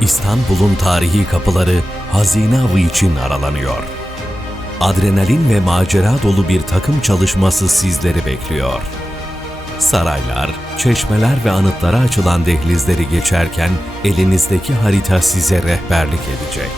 İstanbul'un tarihi kapıları hazine avı için aralanıyor. Adrenalin ve macera dolu bir takım çalışması sizleri bekliyor. Saraylar, çeşmeler ve anıtlara açılan dehlizleri geçerken elinizdeki harita size rehberlik edecek.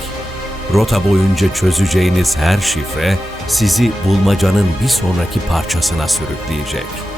Rota boyunca çözeceğiniz her şifre sizi bulmacanın bir sonraki parçasına sürükleyecek.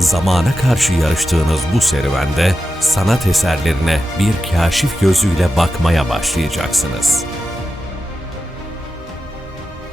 Zamana karşı yarıştığınız bu serüvende sanat eserlerine bir kaşif gözüyle bakmaya başlayacaksınız.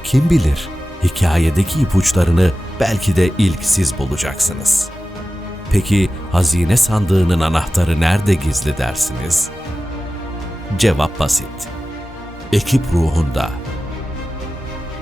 Kim bilir, hikayedeki ipuçlarını belki de ilk siz bulacaksınız. Peki hazine sandığının anahtarı nerede gizli dersiniz? Cevap basit. Ekip ruhunda.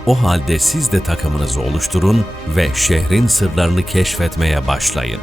O halde siz de takımınızı oluşturun ve şehrin sırlarını keşfetmeye başlayın.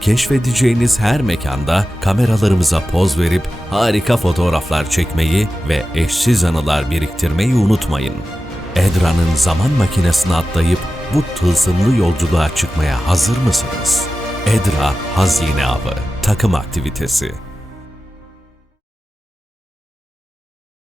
Keşfedeceğiniz her mekanda kameralarımıza poz verip harika fotoğraflar çekmeyi ve eşsiz anılar biriktirmeyi unutmayın. Edra'nın zaman makinesine atlayıp bu tılsımlı yolculuğa çıkmaya hazır mısınız? Edra Hazine Avı Takım Aktivitesi